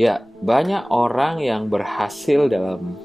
Ya, banyak orang yang berhasil dalam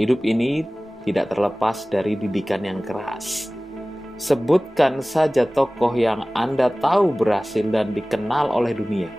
hidup ini tidak terlepas dari didikan yang keras. Sebutkan saja tokoh yang Anda tahu berhasil dan dikenal oleh dunia.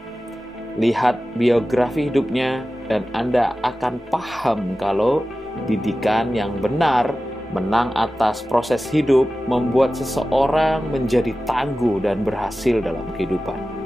Lihat biografi hidupnya, dan Anda akan paham kalau didikan yang benar menang atas proses hidup membuat seseorang menjadi tangguh dan berhasil dalam kehidupan.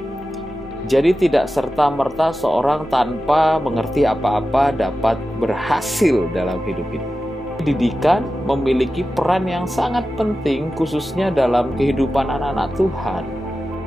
Jadi tidak serta-merta seorang tanpa mengerti apa-apa dapat berhasil dalam hidup ini. Didikan memiliki peran yang sangat penting khususnya dalam kehidupan anak-anak Tuhan.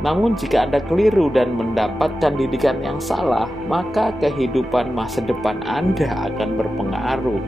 Namun jika Anda keliru dan mendapatkan didikan yang salah, maka kehidupan masa depan Anda akan berpengaruh.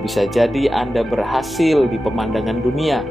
Bisa jadi Anda berhasil di pemandangan dunia,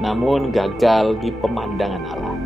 namun gagal di pemandangan Allah.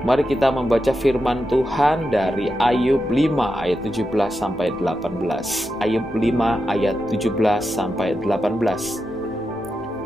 Mari kita membaca firman Tuhan dari Ayub 5 ayat 17 sampai 18. Ayub 5 ayat 17 sampai 18.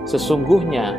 Sesungguhnya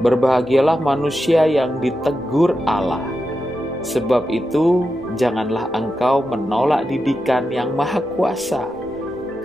berbahagialah manusia yang ditegur Allah. Sebab itu janganlah engkau menolak didikan yang maha kuasa.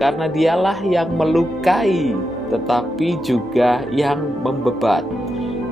Karena dialah yang melukai tetapi juga yang membebat.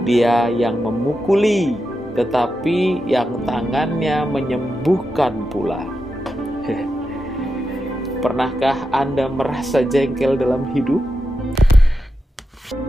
Dia yang memukuli tetapi yang tangannya menyembuhkan pula. Pernahkah Anda merasa jengkel dalam hidup?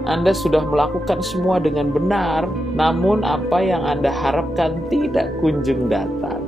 Anda sudah melakukan semua dengan benar, namun apa yang Anda harapkan tidak kunjung datang.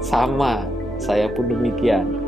Sama, saya pun demikian.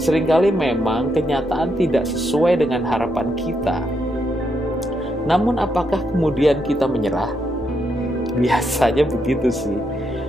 Seringkali memang kenyataan tidak sesuai dengan harapan kita. Namun apakah kemudian kita menyerah? Biasanya begitu sih.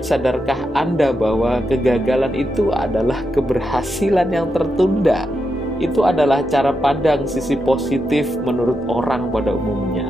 Sadarkah Anda bahwa kegagalan itu adalah keberhasilan yang tertunda? Itu adalah cara pandang sisi positif menurut orang pada umumnya.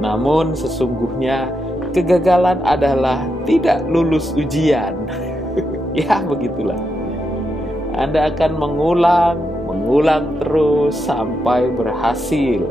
Namun sesungguhnya kegagalan adalah tidak lulus ujian. ya, begitulah. Anda akan mengulang, mengulang terus sampai berhasil.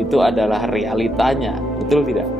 Itu adalah realitanya, betul tidak?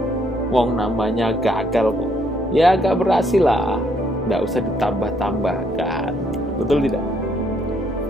Wong namanya gagal kok. Ya gak berhasil lah. Gak usah ditambah-tambahkan. Betul tidak?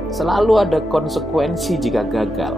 Selalu ada konsekuensi jika gagal.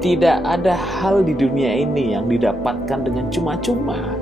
Tidak ada hal di dunia ini yang didapatkan dengan cuma-cuma.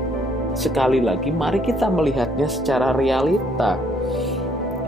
Sekali lagi, mari kita melihatnya secara realita.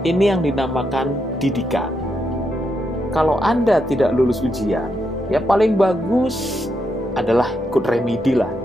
Ini yang dinamakan didikan. Kalau Anda tidak lulus ujian, ya paling bagus adalah ikut remedi lah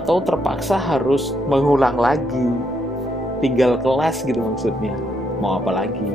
atau terpaksa harus mengulang lagi. Tinggal kelas gitu maksudnya. Mau apa lagi?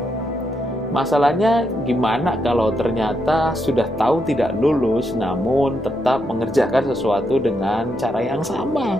Masalahnya gimana kalau ternyata sudah tahu tidak lulus namun tetap mengerjakan sesuatu dengan cara yang sama?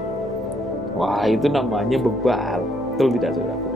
Wah itu namanya bebal. Betul tidak saudaraku?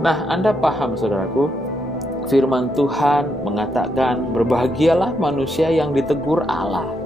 Nah anda paham saudaraku? Firman Tuhan mengatakan berbahagialah manusia yang ditegur Allah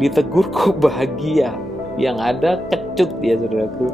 ditegur kok bahagia? Yang ada kecut ya saudaraku.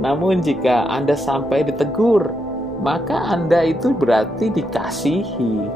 Namun jika anda sampai ditegur maka anda itu berarti dikasihi.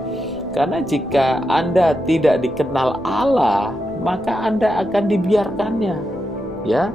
Karena jika anda tidak dikenal Allah maka anda akan dibiarkannya ya.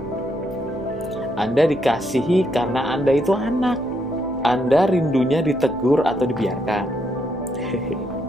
Anda dikasihi karena anda itu anak. Anda rindunya ditegur atau dibiarkan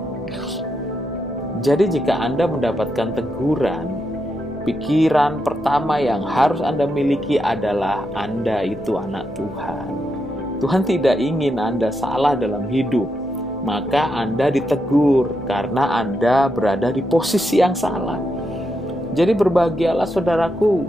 Jadi jika Anda mendapatkan teguran, pikiran pertama yang harus Anda miliki adalah Anda itu anak Tuhan. Tuhan tidak ingin Anda salah dalam hidup, maka Anda ditegur karena Anda berada di posisi yang salah. Jadi berbahagialah saudaraku,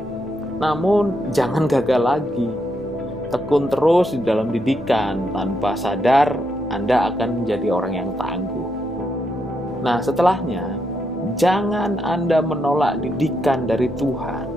namun jangan gagal lagi. Tekun terus di dalam didikan, tanpa sadar Anda akan menjadi orang yang tangguh. Nah, setelahnya, jangan Anda menolak didikan dari Tuhan.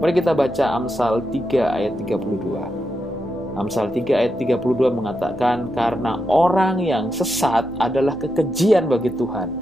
Mari kita baca Amsal 3 ayat 32. Amsal 3 ayat 32 mengatakan, Karena orang yang sesat adalah kekejian bagi Tuhan.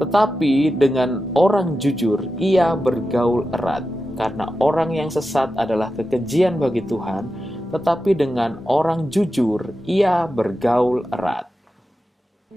Tetapi dengan orang jujur, ia bergaul erat. Karena orang yang sesat adalah kekejian bagi Tuhan, tetapi dengan orang jujur, ia bergaul erat.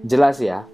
Jelas ya,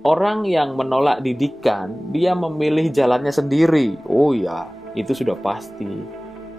Orang yang menolak didikan, dia memilih jalannya sendiri. Oh ya, itu sudah pasti.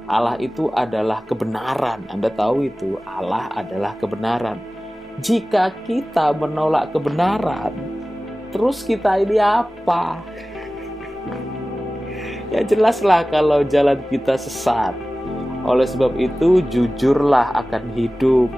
Allah itu adalah kebenaran. Anda tahu itu, Allah adalah kebenaran. Jika kita menolak kebenaran, terus kita ini apa? Ya jelaslah kalau jalan kita sesat. Oleh sebab itu, jujurlah akan hidup.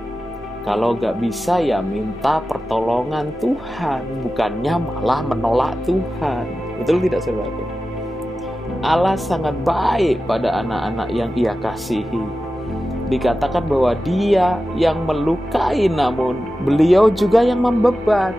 Kalau gak bisa ya minta pertolongan Tuhan, bukannya malah menolak Tuhan. Betul tidak saudaraku? Allah sangat baik pada anak-anak yang ia kasihi. Dikatakan bahwa dia yang melukai namun beliau juga yang membebat.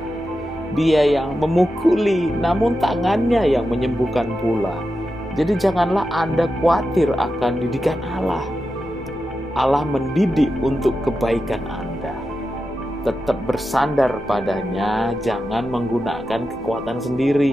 Dia yang memukuli namun tangannya yang menyembuhkan pula. Jadi janganlah Anda khawatir akan didikan Allah. Allah mendidik untuk kebaikan Anda. Tetap bersandar padanya, jangan menggunakan kekuatan sendiri.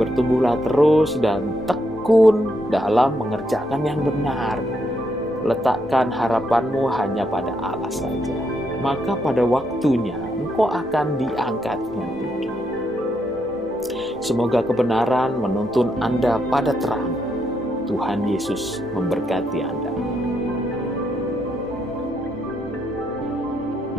Bertumbuhlah terus dan tekun dalam mengerjakan yang benar. Letakkan harapanmu hanya pada Allah saja. Maka pada waktunya engkau akan diangkatnya tinggi. Semoga kebenaran menuntun Anda pada terang. Tuhan Yesus memberkati Anda.